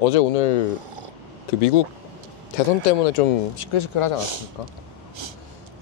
어제 오늘 그 미국 대선 때문에 좀 시끌시끌하지 않았습니까?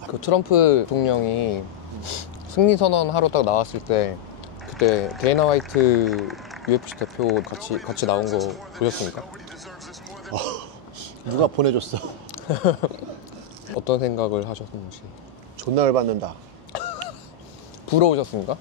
그 트럼프 대통령이 승리 선언 하러 딱 나왔을 때 그때 데이나 화이트 UFC 대표 같이 같이 나온 거 보셨습니까? 누가 보내줬어? 어떤 생각을 하셨는지 존나 열받는다. 부러우셨습니까?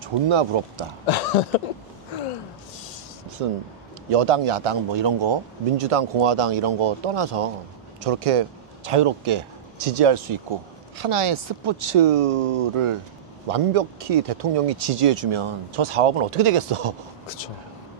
존나 부럽다. 무슨 여당, 야당 뭐 이런 거, 민주당, 공화당 이런 거 떠나서 저렇게 자유롭게 지지할 수 있고 하나의 스포츠를 완벽히 대통령이 지지해주면 저 사업은 어떻게 되겠어? 그쵸.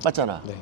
맞잖아. 네.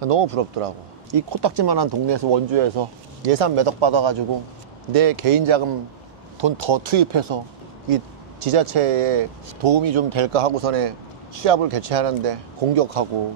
너무 부럽더라고. 이 코딱지만한 동네에서 원주에서 예산 매덕 받아가지고 내 개인 자금 돈 더 투입해서 이 지자체에 도움이 좀 될까 하고선에 시합을 개최하는데 공격하고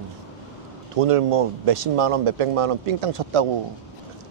돈을 뭐 몇십만 원, 몇백만 원 삥땅 쳤다고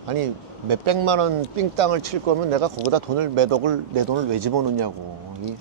아니 몇백만 원 삥땅을 칠 거면 내가 거기다 돈을 매덕을 내 돈을 왜 집어넣냐고 이,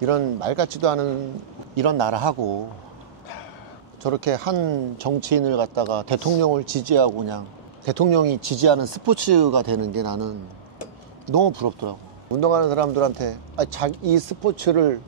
이런 말 같지도 않은 이런 나라하고 저렇게 한 정치인을 갖다가 대통령을 지지하고 그냥 대통령이 지지하는 스포츠가 되는 게 나는 너무 부럽더라고. 운동하는 사람들한테 아, 자- 이 스포츠를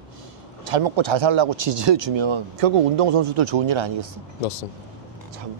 잘 먹고 잘 살라고 지지해주면 결국 운동선수들 좋은 일 아니겠어? 맞습니다. 참.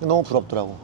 너무 부럽더라고.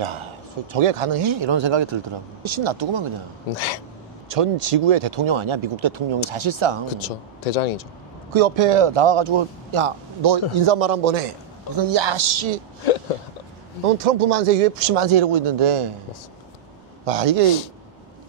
야, 저- 저게 가능해? 이런 생각이 들더라고. 심 놔두고만 그냥. 네. 전 지구의 대통령 아니야? 미국 대통령이 사실상. 그쵸. 대장이죠. 그 옆에 나와가지고 야 너 인사말 한 번 해. 그래서 야씨, 넌 트럼프 만세, UFC 만세 이러고 있는데. 아 이게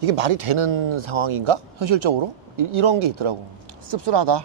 이게 말이 되는 상황인가? 현실적으로 이, 런게 있더라고. 씁쓸하다.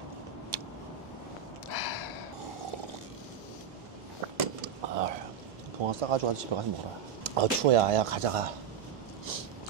동화 싸가지고 집에 가서 먹어라. 아 추워 야 야 가자 가.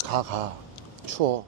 가 가. 추워.